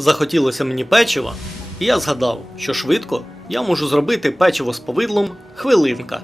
Захотілося мені печива, і я згадав, що швидко я можу зробити печиво з повидлом хвилинка.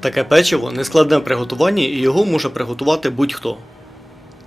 Таке печиво нескладне в приготуванні і його може приготувати будь-хто.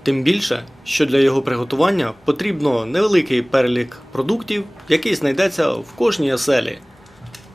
Тим більше, що для його приготування потрібно невеликий перелік продуктів, який знайдеться в кожній оселі.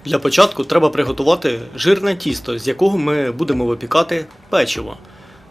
Для початку треба приготувати жирне тісто, з якого ми будемо випікати печиво.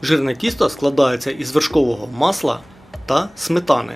Жирне тісто складається із вершкового масла та сметани.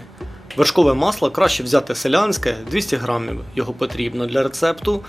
Вершкове масло краще взяти селянське 200 грамів, його потрібно для рецепту,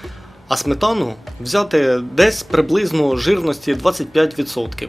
а сметану взяти десь приблизно жирності 25%.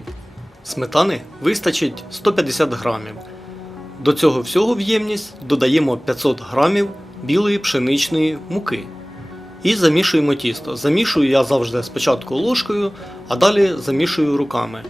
Сметани вистачить 150 грамів. До цього всього в ємність додаємо 500 грамів білої пшеничної муки. І замішуємо тісто. Замішую я завжди спочатку ложкою, а далі замішую руками.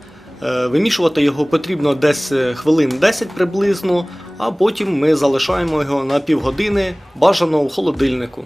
Е, Вимішувати його потрібно десь е, хвилин 10 приблизно, а потім ми залишаємо його на півгодини, бажано в холодильнику.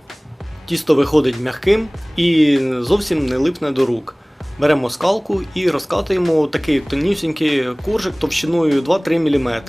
Тісто виходить м'яким і зовсім не липне до рук. Беремо скалку і розкатуємо такий тонюсінький коржик товщиною 2-3 мм.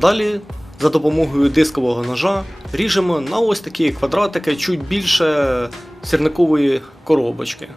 Далі за допомогою дискового ножа ріжемо на ось такі квадратики, чуть більше сірникової коробочки.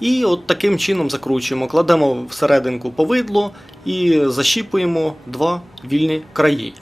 І от таким чином закручуємо, кладемо всерединку повидло і защіпуємо два вільні краї.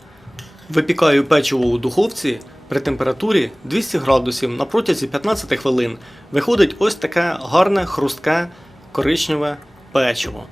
Випікаю печиво у духовці при температурі 200 градусів на протязі 15 хвилин. Виходить ось таке гарне, хрустке, коричневе печиво.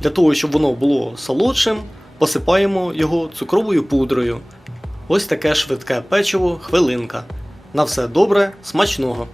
Для того, щоб воно було солодшим, посипаємо його цукровою пудрою. Ось таке швидке печиво, хвилинка. На все добре, смачного!